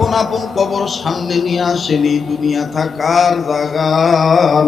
আপন আপন কবর সামনে নিয়ে আসেন দুনিয়া থাকার জায়গা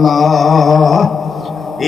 না।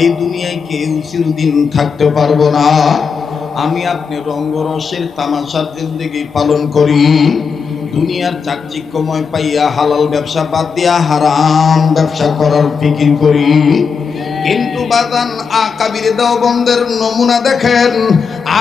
এই দুনিয়ায় কেউ চিরদিন থাকতে পারব না। আমি আপনি রঙ্গরসের তামাশার জিন্দগি পালন করি। দুনিয়ার চাকচিক্যময় পাইয়া হালাল ব্যবসা বাদ দিয়া হারাম ব্যবসা করার ফিকির করি। কিন্তু বাদান আকাবির দেওবন্দের নমুনা দেখেন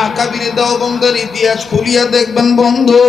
আকাবির দেওবন্দের ইতিহাস খুলিয়া দেখবেন বন্ধু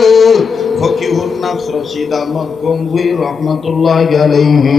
ফকিহুর নাফস রশিদ আহমদ গঙ্গুই রহমতুল্লাহ আলাইহি।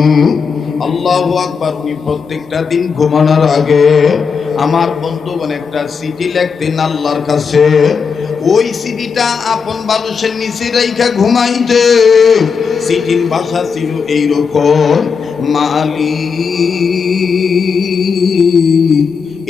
আল্লাহু আকবার, উনি প্রত্যেকটা দিন ঘুমানোর আগে আমার বন্ধুগণ একটা চিঠি লিখতেন আল্লাহর কাছে। ওই সিডিটা আপন মানুষের নিচে রেখা ঘুমাইতে। সিটির ভাষা ছিল এইরকম মালি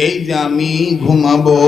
এই যে আমি ঘুমাবো,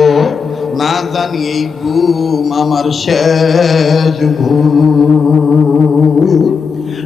না জানি এই ঘুম আমার শেষ ঘুম।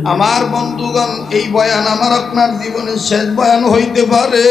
আমার বন্ধুগণ এই বয়ান আমার আপনার জীবনের শেষ বয়ান হইতে পারে।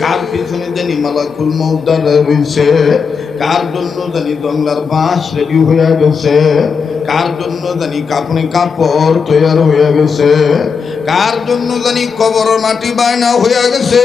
কার পিছনে জানি মালাকুল মৌদার রয়েছে কার জন্য জানি দংলার বাঁশ রেডি হয়ে গেছে? কার জন্য জানি কাপড়ে কাপড় তৈরি হয়ে গেছে? কার জন্য জানি কবর মাটি বায়না হয়ে গেছে?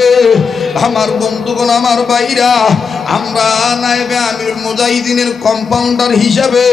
আমার বন্ধুগণ, আমার বাইরা আমরা নাইবে আমির মুজাহিদিনের কম্পাউন্ডার হিসাবে,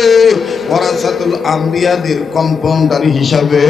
ওরাসাতুল আম্বিয়াদের কম্পাউন্ডার হিসাবে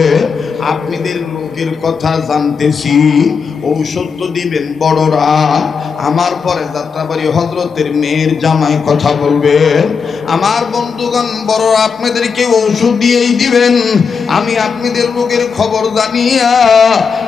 আপনাদের লোকের কথা জানতেছি। ঔষধ তো দিবেন বড়রা। আমার পরে যাত্রাবাড়ি হজরতের মেয়ের জামায় কথা বলবেন। আমার বন্ধুগণ, বড়রা, আপনাদেরকে ঔষধ দিয়েই দিবেন। আমি আপনাদের রোগের খবর জানিয়া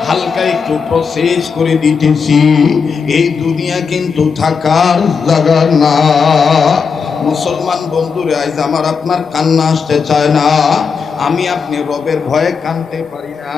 হালকা একটু প্রসেস করে দিতেছি। এই দুনিয়া কিন্তু থাকার জায়গা না। মুসলমান বন্ধুরে, আজ আমার আপনার কান্না আসতে চায় না। আমি আপনি রবের ভয়ে কানতে পারি না।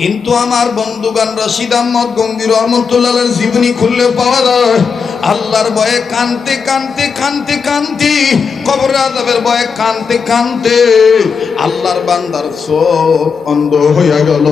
কিন্তু আমার বন্ধুগান রশিদ আহমদ গঙ্গির রহমতুল্লাহের জীবনী খুললে পাওয়া যায়। আল্লাহর ভয়ে কানতে কানতে কানতে কানতে কবর আজাবের ভয়ে কানতে কানতে আল্লাহর বান্দার চোখ অন্ধ হইয়া গেল।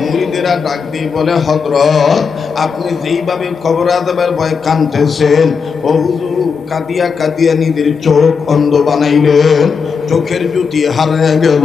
মুড়িদেরা ডাক দিয়ে বলে হজরত আপনি যেইভাবে কবর আজাবের ভয়ে কানতেছেন, ও হুজুর, কাঁদিয়া কাঁদিয়া নিজের চোখ অন্ধ বানাইলেন, চোখের জুতি হারিয়ে গেল।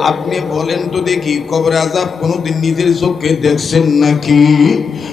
আপনি বলেন তো দেখি, কবর আজাব কোনোদিন নিজের চোখে দেখছেন নাকি?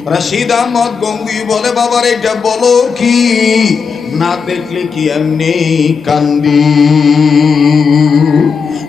রাশিদ আহমদ গঙ্গুই বলে, বাবার এটা বলো কি? না দেখলে কি এমনি কান্দি?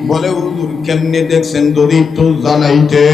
বলে, হুজুর, কেমনে দেখছেন যদি একটু জানাইতে?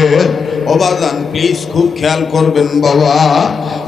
অবাজান প্লিজ খুব খেয়াল করবেন বাবা।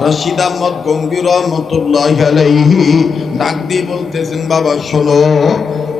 রশিদ আহমদ গঙ্গির রহমতুল্লাহ আলাইহি ডাক দিয়ে বলতেছেন, বাবা, শোনো,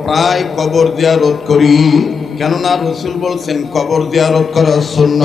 প্রায় কবর জিয়ারত করি। কেননা রসুল বলছেন, কবর জিয়ারত করার শূন্য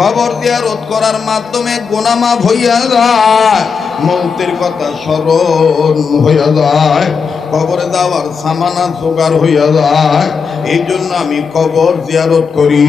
কবর জিয়ারত করার মাধ্যমে গোনামা হইয়া যায়, মৌতের কথা স্মরণ হইয়া যায়, কবরে যাওয়ার সামানা জোগাড় হইয়া যায়। এই জন্য আমি কবর জিয়ারত করি,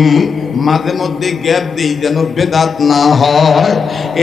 মাঝে মধ্যে গ্যাপ দিই যেন বেদাত না হয়।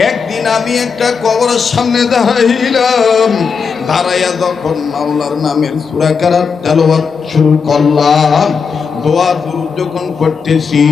একদিন আমি একটা কবরের সামনে দাঁড়াইলাম, দাঁড়াইয়া যখন মাওলার নামের সুরাকার তেলাওয়াত শুরু করলাম দোয়া দুরু যখন করতেছি,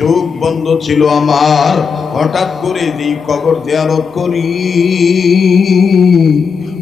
চোখ বন্ধ ছিল আমার। হঠাৎ করে যেই কবর জিয়ারত করি,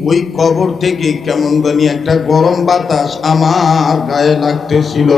ওই কবর থেকে কেমন জানি একটা গরম বাতাস আমার গায়ে লাগতেছিল।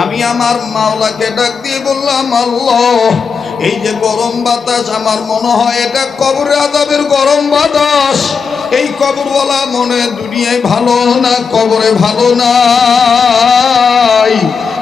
আমি আমার মাওলাকে ডাক দিয়ে বললাম, আল্লাহ, এই যে গরম বাতাস, আমার মনে হয় এটা কবরে আদাবের গরম বাতাস। এই কবরওয়ালা মনে দুনিয়ায় ভালো না, কবরে ভালো নাই।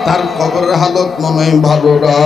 তার কবরের হালত মনে ভালো না।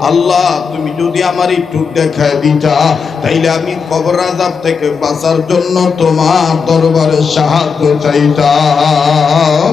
আল্লাহ, তুমি যদি আমার একটু দেখায় দিতা, তাইলে আমি কবর আজাব থেকে বাঁচার জন্য তোমার দরবারে সাহায্য চাইতাম।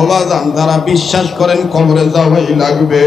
ওবাজান যারা বিশ্বাস করেন কবরে যাওয়াই লাগবে।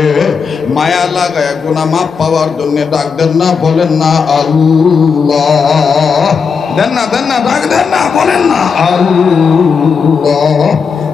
মায়া লাগায় গোনা মাপ পাওয়ার জন্য ডাক দেন না, বলেন না, আল্লাহ। দেন না দেন না ডাক দেন না, বলেন না।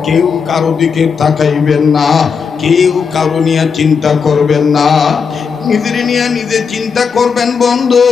কেউ কারও দিকে তাকাইবেন না, কেউ কারও নিয়ে চিন্তা করবেন না। নিজের নিয়ে নিজে চিন্তা করবেন, বন্ধু।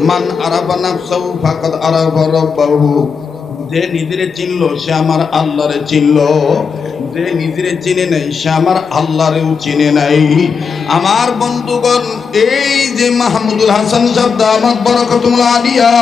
মান আরাবা নাফসাহু ফাকাদ আরাবা রাব্বাহু। যে নিজেরে চিনলো, সে আমার আল্লাহরে চিনলো। যে নিজেরে চিনে নাই, সে আমার আল্লাহরেও চিনে নাই। আমার বন্ধুগণ, এই যে মাহমুদুল হাসান শব্দ আমার বরকতুল আলিয়া,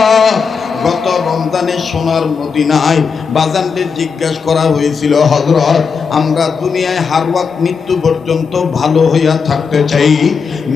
গত রমজানে সোনার মদিনায় বাজানকে জিজ্ঞাসা করা হয়েছিল হজরত আমরা দুনিয়ায় হারওয়াত মৃত্যু পর্যন্ত ভালো হইয়া থাকতে চাই।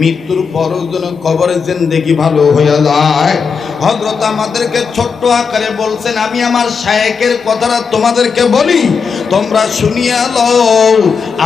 মৃত্যুর পরও যেন কবরে জিন্দেগি ভালো হইয়া যায়। হজরত আমাদেরকে ছোট্ট আকারে বলছেন, আমি আমার শায়েকের কথাটা তোমাদেরকে বলি। তোমরা শুনিয়া লও।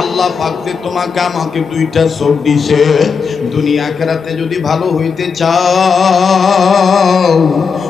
আল্লাহ পাক যে তোমাকে আমাকে দুইটা চোখ দিছে। দুনিয়া কেরাতে যদি ভালো হইতে চাও,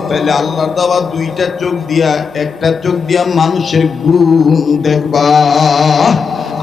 তাহলে আল্লাহ দেওয়া দুইটা চোখ দিয়া, একটা চোখ দিয়া মানুষের গুণ দেখবা।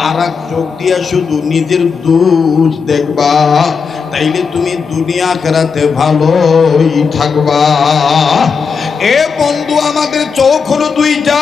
আর এক চোখ দিয়া শুধু নিজের দোষ দেখবা, তাইলে তুমি দুনিয়া কেরাতে ভালোই থাকবা। এ বন্ধু, আমাদের চোখ হলো দুইটা।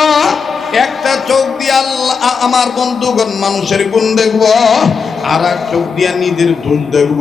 একটা চোখ দিয়ে আল্লাহ আমার বন্ধুগণ মানুষের গুণ দেখব আর এক চোখ দিয়ে নিজের দোষ দেখব।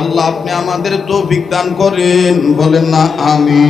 আল্লাহ, আপনি আমাদের তৌফিক দান করেন, বলেন না আমি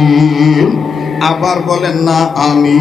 আবার বলেন না আমি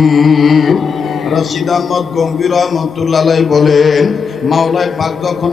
রশিদ আহমদ গম্ভীর রহমতুল্লাহ বলেন, মাওলায় পাক যখন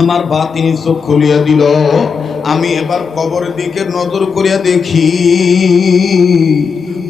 আমার বা তিনি চোখ খুলিয়া দিল, আমি এবার কবরের দিকে নজর করিয়া দেখি,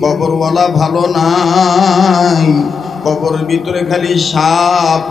কবরওয়ালা ভালো নাই, কবরের ভিতরে খালি সাপ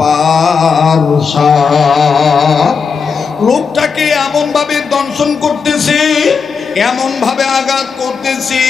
আর সাপ। লোকটাকে এমন ভাবে দংশন করতেছে এমন ভাবে আঘাত করতেছে।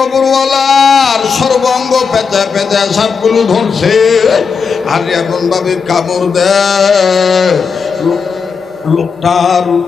কবরওয়ালার সর্বাঙ্গ পেঁচা পেঁচা সাপগুলো ধরছে। আর এমন ভাবে কামড় দেয়। লোক- লোকটার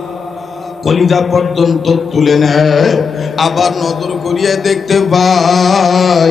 কলিজা পর্যন্ত তুলে নেয়। আবার নজর করিয়ে দেখতে পাই,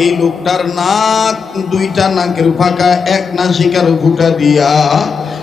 এই লোকটার নাক, দুইটা নাকের ফাঁকা, এক নাসিকার ফুটা দিয়া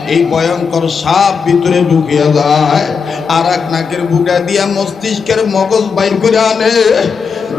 এই ভয়ঙ্কর সাপ ভিতরে ঢুকিয়া যায়। আর এক নাকের ফুটা দিয়া মস্তিষ্কের মগজ বাইর করে আনে।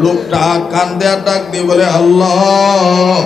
লোকটা কান্দে আর ডাক দিয়ে বলে, আল্লাহ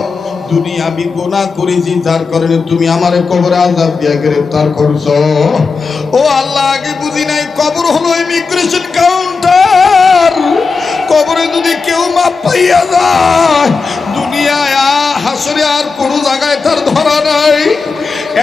দুনিয়া আমি গোনা করেছি, যার কারণে তুমি আমার কবরে আজাব দিয়া গ্রেফতার করছ। ও আল্লাহ, আগে বুঝি নাই, কবর হলো ইমিগ্রেশন কাউন্টার কবরে যদি কেউ মাপ পাইয়া যায়, দুনিয়ায় হাসরে আর কোনো জায়গায় তার ধরা নাই।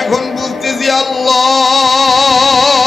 এখন বুঝতেছি আল্লাহ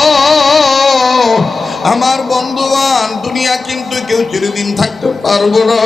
আমার বন্ধুবান দুনিয়া কিন্তু কেউ চিরদিন থাকতে পারব না।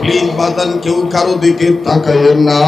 প্লিজ বাদান, কেউ কারও দিকে তাকাইয়েন না।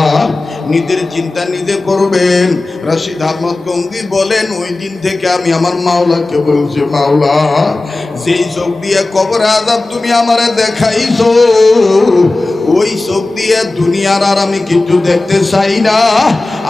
নিজের চিন্তা নিজে করবেন। রশিদ আহমদ গঙ্গি বলেন, ওই দিন থেকে আমি আমার মাওলাকে বলছি, মাওলা, যেই চোখ দিয়ে কবর আজাব তুমি আমারে দেখাইছো ওই চোখ দিয়ে দুনিয়ার আর আমি কিছু দেখতে চাই না।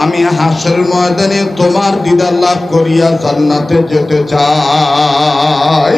আমি হাসের ময়দানে তোমার দিদার লাভ করিয়া জান্নাতে যেতে চাই।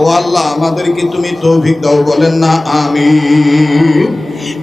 ও আল্লাহ, আমাদেরকে তুমি তৌফিক দাও, বলেন না আমি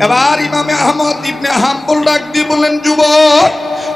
এবার ইমামে আহমদ ইবনে হাম্বুল ডাক দিয়ে বলেন যুবক,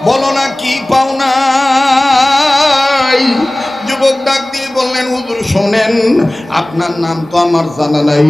বলো না, কি পাও নাই? যুবক ডাক দিয়ে বললেন, হুজুর, শোনেন, আপনার নাম তো আমার জানা নাই।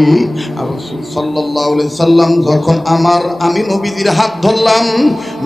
সাল্লাম যখন আমার, আমি নবীজির হাত ধরলাম,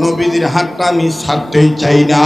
নবীজির হাতটা আমি ছাড়তেই চাই না।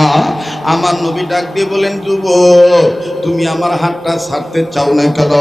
আমার নবী ডাক দিয়ে বলেন যুবক, তুমি আমার হাতটা ছাড়তে চাও না কেন?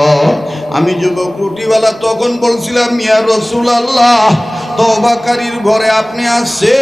আমি যুবক রুটিওয়ালা তখন বলছিলাম মিয়া রসুল আল্লাহ তবাকারীর ঘরে আপনি আসছে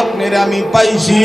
আপনার আমি পাইছি।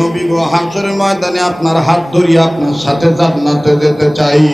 নবী গো হাসরের ময়দানে আপনার হাত ধরি আপনার সাথে জান্নাতে যেতে চাই।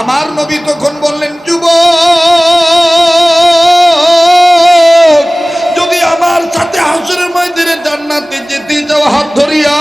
আমার নবী তখন বললেন যুব যদি আমার সাথে হাসরের ময়দানে জান্নাতে যেতে যাও, হাত ধরিয়া,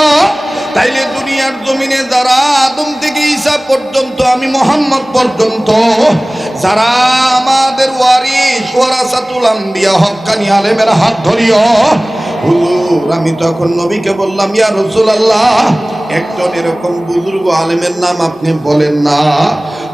তাইলে দুনিয়ার জমিনে যারা আদম থেকে ঈসা পর্যন্ত, আমি মোহাম্মদ পর্যন্ত, যারা আমাদের ওয়ারিস ওয়ারাসাতুল আম্বিয়া হক্কানি আলেমের হাত ধরিও হুজুর, আমি তখন নবীকে বললাম, ইয়া আল্লাহ একজন এরকম বুজুর্গ আলেমের নাম আপনি বলেন না।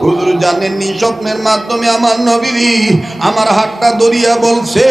হুজুর জানেননি স্বপ্নের মাধ্যমে আমার নবীরি আমার হাতটা দরিয়া বলছে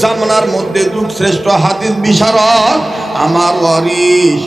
জামনার মধ্যে যুগ শ্রেষ্ঠ হাদিস বিশারদ আমার ওয়ারিস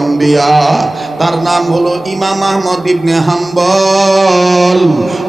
আম্বিয়া। তার নাম হলো ইমাম আহমদ ইবনে হাম্বল।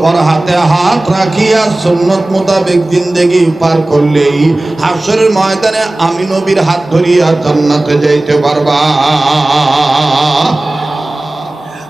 ওর হাতে হাত রাখিয়া সুন্নত মোতাবেক জিন্দেগি পার করলেই হাসরের ময়দানে আমি নবীর হাত ধরিয়া জান্নাতে যাইতে পারবা।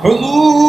হুজুর,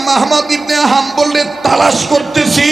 ইমাম আহমদ ইবনে তালাশ করতেছি।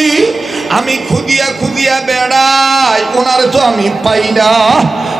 আমি খুদিয়া খুদিয়া বেড়াই, ওনারে তো আমি পাই না।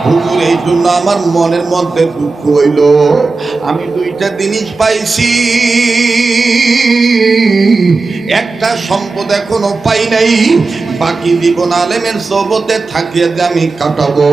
হুজুর, এই জন্য আমার মনের মধ্যে দুঃখ হইল। আমি দুইটা জিনিস পাইছি। একটা সম্পদ এখনও পাই নাই, বাকি জীবন আলেমের সবতে থাকিয়ে যে আমি কাটাবো।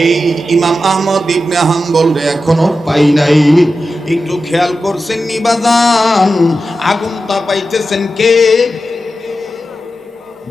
এই ইমাম আহমদ ইবনে হাম্বল এখনও পাই নাই। একটু খেয়াল করছেন নিবাজান আগুন তাপাইতেছেন কে?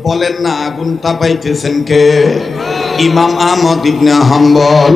বলেন না, আগুন তাপাইতেছেন কে? ইমাম আহমদ ইবনে হাম্বল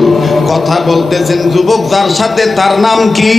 কথা বলতেছেন, যুবক যার সাথে তার নাম কি?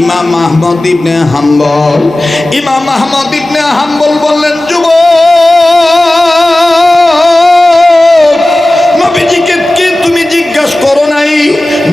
ইমাম আহমদ ইবনে হাম্বল। ইমাম আহমদ ইবনে হাম্বল বললেন, যুবক, নবীজিকে কি তুমি জিজ্ঞাসা করো নাই?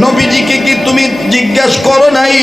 নবীজিকে কি তুমি জিজ্ঞাসা করো নাই।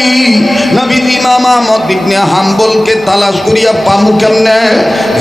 মামা মত ইবনে হাম্বলকে তালাশ করিয়া পামু কেমনে?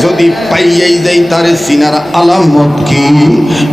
যদি পাইয়াই যাই তারে সিনার আলামত কি?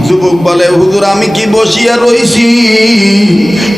যুবক বলে, হুজুর, আমি কি বসিয়া রইছি?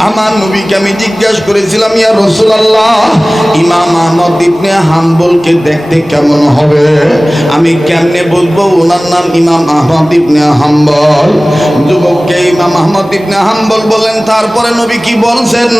আমার নবীকে আমি জিজ্ঞাসা করেছিলাম, ইয়া ইমাম আহমদ ইবনে দেখতে কেমন হবে? আমি কেমনে বলব ওনার নাম ইমাম আহমদ ইবনে হাম্বল? যুবককে ইমাম আহমদ ইবনে হাম্বল বলেন, তারপরে নবী কি বলছেন?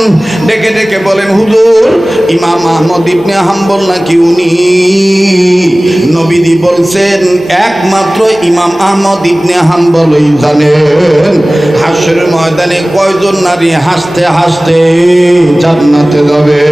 ডেকে ডেকে বলেন, হুজুর, ইমাম আহমদ ইবনে হাম্বল নাকি উনি? নবীদি বলছেন, একমাত্র ইমাম আহমদ ইবনে হাম্বলই জানেন হাসের ময়দানে কয়জন নারী হাসতে হাসতে জান্নাতে যাবে?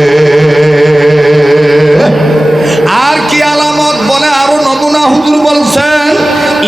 আর কি আলামত বলে আরও নমুনা হুজুর বলছেন,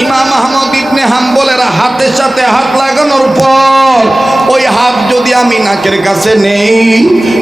ইমাম আহমদ ইবনে হাম্বলের হাতের সাথে হাত লাগানোর পর আমি নাকের কাছে নেই।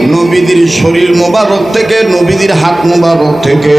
নবীদের শরীর মোবারক থেকে, নবীদের হাত মোবারক থেকে।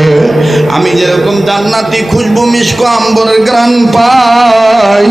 আমি যেরকম জান্নাতি খুশবু মিশক আম্বরের গ্রাম পাই।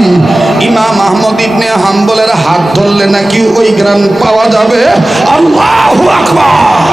ইমাম আহমদ ইবনে হাম্বলের হাত ধরলে নাকি ওই গ্রাম পাওয়া যাবে? আল্লাহু আকবার!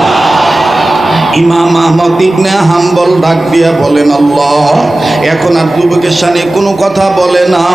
ইমাম আহমদ ইবনে হাম্বল ডাক দিয়া বলেন, আল্লাহ, এখন আর যুবকের সামনে কোনো কথা বলে না।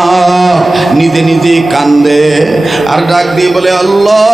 নিজে নিজে কান্দে আর ডাক দিয়ে বলে, আল্লাহ,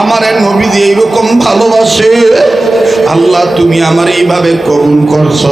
আমার নবীজি এইরকম ভালোবাসে। আল্লাহ, তুমি আমার এইভাবে কবুল করছ।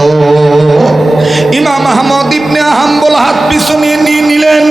ইমাম আহমদ ইবনে হাম্বল হাত পিছনে নিয়ে নিলেন।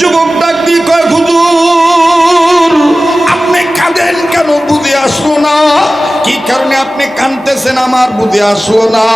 যুবক কারণে আপনি কাঁদতেছেন আমার বুঝে আসলো না।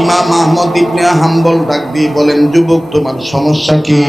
ইমাম আহমদ ইবনে হাম্বল ডাক দিয়ে বলেন, যুবক, তোমার সমস্যা কি?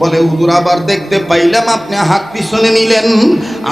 বলে, হুজুর, আবার দেখতে পাইলাম আপনি হাত পিছনে নিলেন।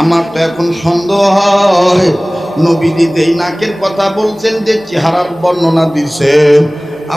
আমার তো এখন সন্দেহ হয়। নবীজি যেই নাকের কথা বলছেন যে চেহারার বর্ণনা দিছে,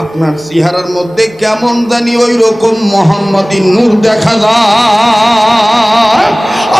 আপনার চেহারার মধ্যে কেমন জানি ওই রকম মোহাম্মদী নূর দেখা যায়।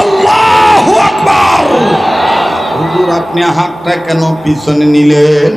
আল্লাহ আকবার! আপনি হাতটা কেন পিছনে নিলেন?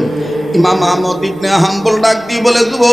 ইমাম আহমদ ইবনে হাম্বল ডাক দিয়ে বলে দেবো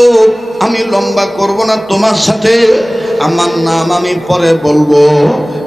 আমি লম্বা করব না তোমার সাথে। আমার নাম আমি পরে বলব।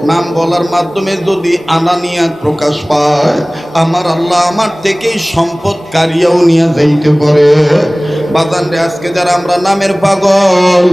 নাম বলার মাধ্যমে যদি আনানিয়া প্রকাশ পায়, আমার আল্লাহ আমার থেকেই সম্পদ কারিয়াও নিয়ে যাইতে পারে। বাজান রে আজকে যারা আমরা নামের পাগল,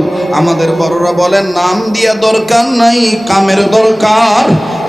আমাদের বড়রা বলেন, নাম দিয়া দরকার নাই, কামের দরকার।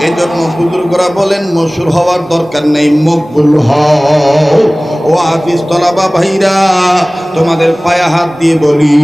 এই জন্য বুজুর্গরা বলেন, মশুর হওয়ার দরকার নেই, মকবুল হও। ও আফিস তলাবা ভাইরা, তোমাদের পায়ে হাত দিয়ে বলি,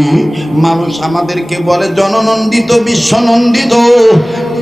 মানুষ আমাদেরকে বলে, জননন্দিত, বিশ্বনন্দিত।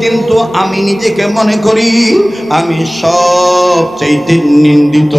কিন্তু আমি নিজেকে মনে করি আমি সব চাইতে নিন্দিত।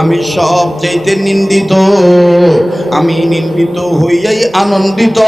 আমি সব চাইতে নিন্দিত। আমি নিন্দিত হইয়াই আনন্দিত।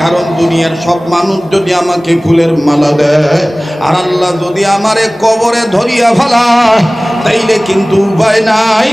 কারণ দুনিয়ার সব মানুষ যদি আমাকে ফুলের মালা দেয়, আর আল্লাহ যদি আমারে কবরে ধরিয়া ফেলায় তাইলে কিন্তু উপায় নাই।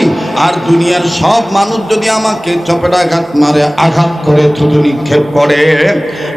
আর দুনিয়ার সব মানুষ যদি আমাকে চপেটাঘাত মারে, আঘাত করে, থুতু নিক্ষেপ করে,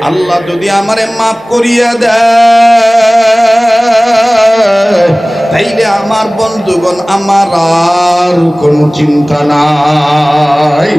আল্লাহ যদি আমারে মাফ করিয়া দেয়, তাইলে আমার বন্ধুগণ, আমার আর কোনো চিন্তা নাই।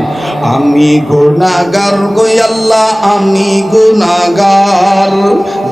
আমি গুনাগার গো, আল্লাহ, আমি গুনাগার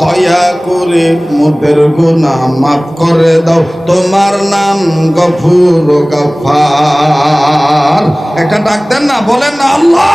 দয়া করে মোদের গুনাহ মাফ করে দাও। তোমার নাম গফুর গফার একটা ডাক দেন না, বলেন না, আল্লাহ!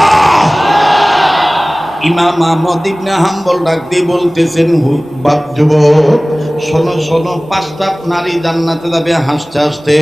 ইমাম আহমদ ইবনে হাম্বল ডাক দিয়ে বলতেছেন যুবক, শোনো শোনো, পাঁচটা নারী জান্নাতে যাবে, হাসতে হাসতে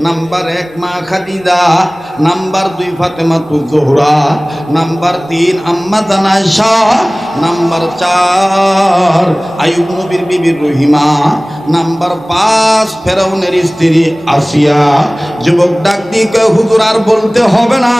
নাম্বার এক মা খাদিদা নাম্বার দুই ফাতেমা তু জোহরা নাম্বার তিন আম্মা জানাইশা নাম্বার চার আয়ুব নবীর বিবির রহিমা নাম্বার পাঁচ ফেরাউনের স্ত্রী আসিয়া যুবক ডাক দিয়ে কয়, হুজুর আর বলতে হবে না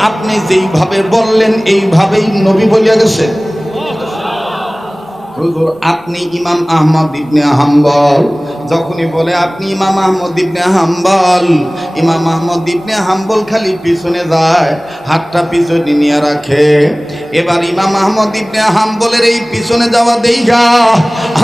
আপনি যেইভাবে বললেন এইভাবেই নবী বলিয়া গেছে। হুজুর, আপনি ইমাম আহমদ ইবনে হাম্বল। যখনই বলে, আপনি ইমাম আহমদ ইবনে হাম্বল, ইমাম আহমদ ইবনে হাম্বল খালি পিছনে যায়, হাতটা পিছনে নিয়ে রাখে। এবার ইমাম আহমদ ইবনে হাম্বলের এই পিছনে যাওয়া দেইগা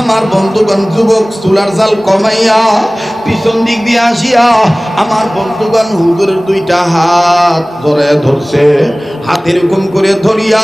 আমার বন্ধুগণ, যুবক, চুলার জাল কমাইয়া পিছন দিক দিয়ে আসিয়া আমার বন্ধুগণ হুজুরের দুইটা হাত ধরে ধরছে। হাতে এরকম করে ধরিয়া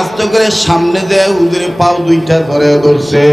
আস্তে করে সামনে যে হুজুরে পাও দুইটা ধরে ধরছে।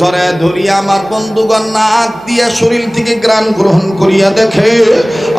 ধরে ধরিয়া আমার বন্ধুগণ নাক দিয়া শরীর থেকে গ্রাণ গ্রহণ করিয়া দেখে,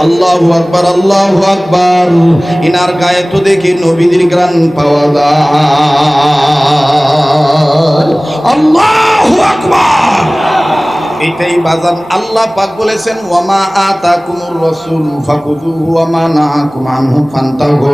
আল্লাহ আকবার আল্লাহ আকবার, ইনার গায়ে তো দেখি নবীদের গ্রাণ পাওয়া যায়। আল্লাহ আকবার! এটাই বাজান আল্লাহ পাক বলেছেন, ওয়ামা আতাকুমুর রাসূল ফাকুযুহু ওয়া মা নাহাকুম আনহু ফান্তাহু।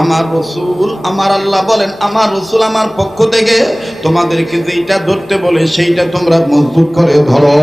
আমার রাসূল, আমার আল্লাহ বলেন, আমার রাসূল আমার পক্ষ থেকে তোমাদেরকে যেইটা ধরতে বলে, সেইটা তোমরা মজবুত করে ধরো।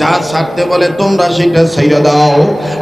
যা ছাড়তে বলে, তোমরা সেইটা ছাইড়া দাও।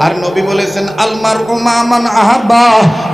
আর নবী বলেছেন আলমার উমা মান আহাব্বা।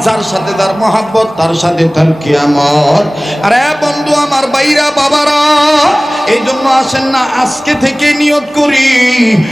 যার সাথে তার মহাব্বত, তার সাথে তার কিয়ামত। আরে বন্ধু, আমার বাইরা, বাবারা এই জন্য আসেন না, আজকে থেকে নিয়ত করি।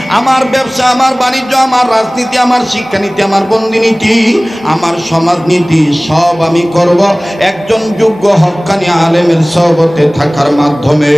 আমার ব্যবসা, আমার বাণিজ্য, আমার রাজনীতি, আমার শিক্ষানীতি, আমার বন্দিনীতি, আমার সমাজনীতি, সব আমি করব। একজন যোগ্য হকানি আলেমের সহবতে থাকার মাধ্যমে।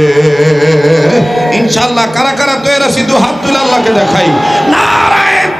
ইনশাল্লাহ কারা কারা তৈরি দু হাত তুলে আল্লাহকে দেখাই। নারায়ণ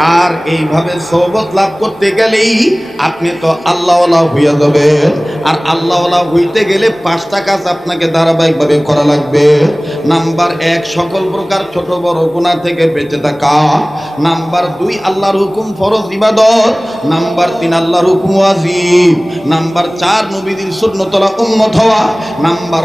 আর এইভাবে সৌবত লাভ করতে গেলেই আপনি তো আল্লাহওয়ালা হইয়া যাবেন। আর আল্লাহওয়ালা হইতে গেলে পাঁচটা কাজ আপনাকে ধারাবাহিকভাবে করা লাগবে। নাম্বার এক, সকল প্রকার ছোট বড় গুণা থেকে বেঁচে থাকা। নাম্বার দুই, আল্লাহর হুকুম ফরজ ইবাদত। নাম্বার তিন, আল্লাহর হুকুম ওয়াজিব। নাম্বার চার নবীদের শূন্যতলা উম্মত হওয়া। নাম্বার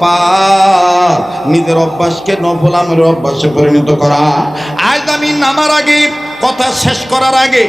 পাঁচ, নিজের অভ্যাসকে নফল আমের অভ্যাসে পরিণত করা। আজ আমি নামার আগে কথা শেষ করার আগে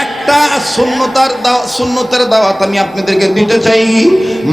একটা শূন্যতার শূন্যতের দাওয়াত আমি আপনাদেরকে দিতে চাই।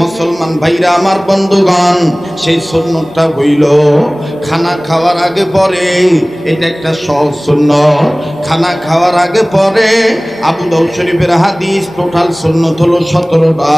মুসলমান ভাইরা, আমার বন্ধুগণ, সেই শূন্যটা হইল খানা খাওয়ার আগে পরে, এটা একটা সহজ শূন্য খানা খাওয়ার আগে পরে আবু দাউদ শরীফের হাদিস টোটাল সুন্নত হলো সতেরোটা।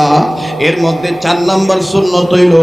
এর মধ্যে চার নম্বর সুন্নত হইল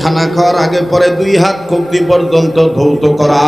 খানা খাওয়ার আগে পরে দুই হাত কবজি পর্যন্ত ধৌত করা।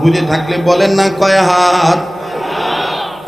বুঝে থাকলে বলেন না কয় হাত?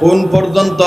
কোন পর্যন্ত?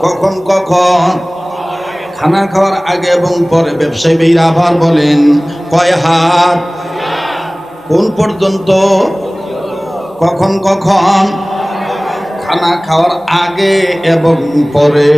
কখন কখন? খানা খাওয়ার আগে এবং পরে ব্যবসায়ী ভাইরা আবার বলেন, কয় হাত? কোন পর্যন্ত? কখন কখন? খানা খাওয়ার আগে এবং পরে।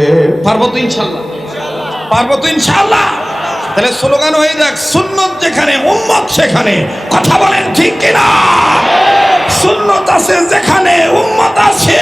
পারব তো ইনশাল্লাহ? পারব তো ইনশাল্লাহ? তাহলে স্লোগান হয়ে যাক, সুন্নত যেখানে, উম্মত সেখানে। কথা বলেন ঠিক কিনা? সুন্নত আছে, যেখানে উম্মত আছে।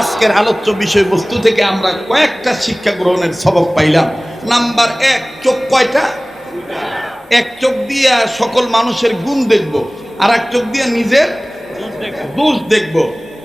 আজকের আলোচ্য বিষয়বস্তু থেকে আমরা কয়েকটা শিক্ষা গ্রহণের সবক পাইলাম। নাম্বার এক, চোখ কয়টা? এক চোখ দিয়ে সকল মানুষের গুণ দেখব আর এক চোখ দিয়ে নিজের দোষ দেখব।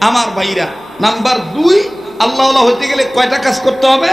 আমার ভাইরা, নাম্বার দুই, আল্লাহ হইতে গেলে কয়টা কাজ করতে হবে?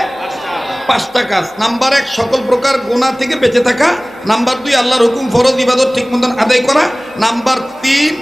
পাঁচটা কাজ। নাম্বার এক, সকল প্রকার গুণা থেকে বেঁচে থাকা। নাম্বার দুই, আল্লাহর হুকুম ফরজ ইবাদত ঠিক মতন আদায় করা। নাম্বার তিন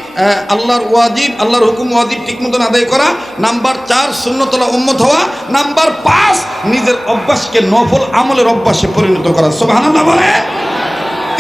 আল্লাহর ওয়াজিব, আল্লাহর হুকুম ওয়াজিব ঠিক মতন আদায় করা। নাম্বার চার শূন্যতলা উম্মত হওয়া। নাম্বার পাঁচ, নিজের অভ্যাসকে নফল আমলের অভ্যাসে পরিণত করা। সোভান বলে